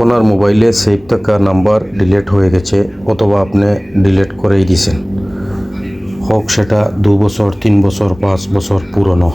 আপনার মোবাইলে সেভ থাকা নাম্বার ডিলিট হয়ে গেছে, অথবা আপনি ডিলিট করেই দিয়েছেন হোক, সেটা দু বছর, তিন বছর, পাঁচ বছর পুরনো।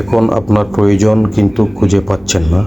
এখন আপনার প্রয়োজন কিন্তু খুঁজে পাচ্ছেন না।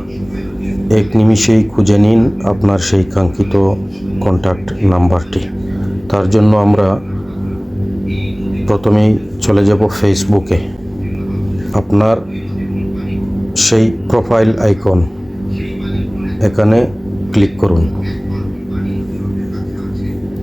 এক নিমিষেই খুঁজে নিন আপনার সেই কাঙ্ক্ষিত কন্ট্যাক্ট নাম্বারটি। তার জন্য আমরা প্রথমেই চলে যাব ফেসবুকে আপনার সেই প্রোফাইল আইকন এখানে ক্লিক করুন।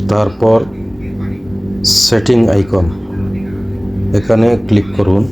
তারপর সেটিং আইকন। এখানে ক্লিক করুন।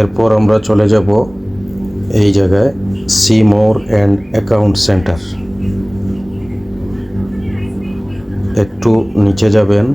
এরপর আমরা চলে যাব এই জায়গায় see more and account centre. একটু নিচে যাবেন।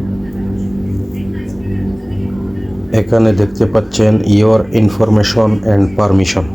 এখানে দেখতে পাচ্ছেন ইয়োর ইনফরমেশন অ্যান্ড পারমিশন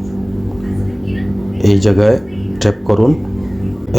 এই জায়গায় ট্যাপ করুন।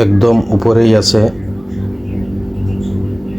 একদম উপরেই আছে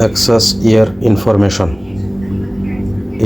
অ্যাক্সেস ইয়ার ইনফরমেশন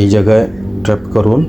এই জায়গায় ট্যাপ করুন।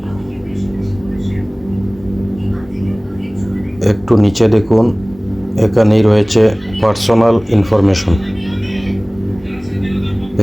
একটু নিচে দেখুন, এখানেই রয়েছে পার্সোনাল ইনফরমেশন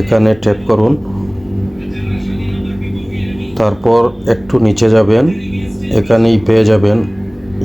এখানে ট্যাপ করুন। তারপর একটু নিচে যাবেন, এখানেই পেয়ে যাবেন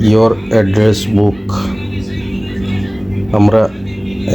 ইয়োর অ্যাড্রেস বুক আমরা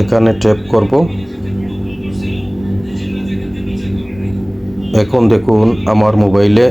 এখানে ট্যাপ করব। এখন দেখুন আমার মোবাইলে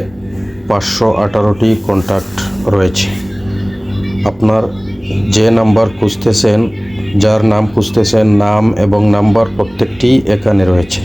পাঁচশো আঠারোটি কন্ট্যাক্ট রয়েছে। আপনার যে নাম্বার খুঁজতেছেন, যার নাম খুঁজতেছেন, নাম এবং নাম্বার প্রত্যেকটি এখানে রয়েছে।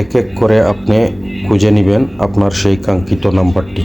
এক এক করে আপনি খুঁজে নেবেন আপনার সেই কাঙ্ক্ষিত নাম্বারটি।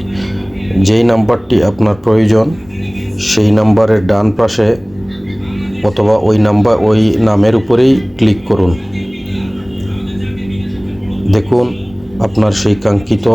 যেই নাম্বারটি আপনার প্রয়োজন, সেই নাম্বারের ডান পাশে অথবা ওই নাম্বার, ওই নামের উপরেই ক্লিক করুন। দেখুন, আপনার সেই কাঙ্ক্ষিত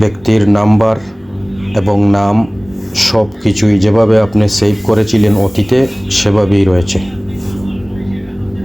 ব্যক্তির নাম্বার এবং নাম সব কিছুই যেভাবে আপনি সেভ করেছিলেন অতীতে, সেভাবেই রয়েছে।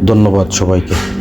ধন্যবাদ সবাইকে।